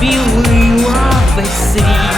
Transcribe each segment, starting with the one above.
білила весь світ,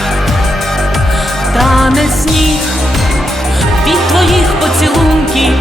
та не сніг від твоїх поцілунків,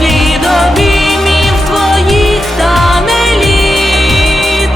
від обіймів твоїх та не лід,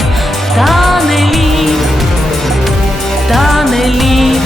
та не лід, та не лід,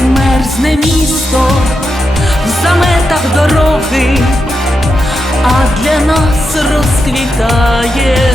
мерзне місто в заметах дороги, а для нас розквітає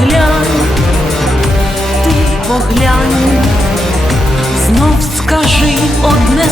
ти ти поглянь, знов скажи одне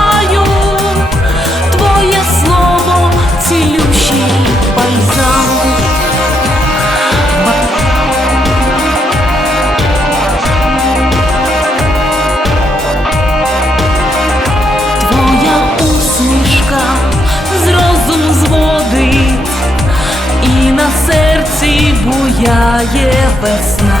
буяє весна,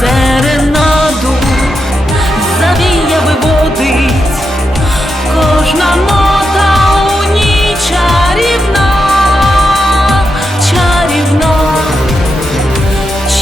серенаду завія виводить, кожна нота у ній чарівна, чарівна,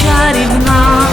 чарівна.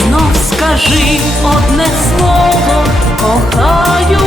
Знов скажи одне слово, кохаю,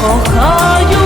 кохаю,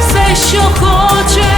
все, що хочеш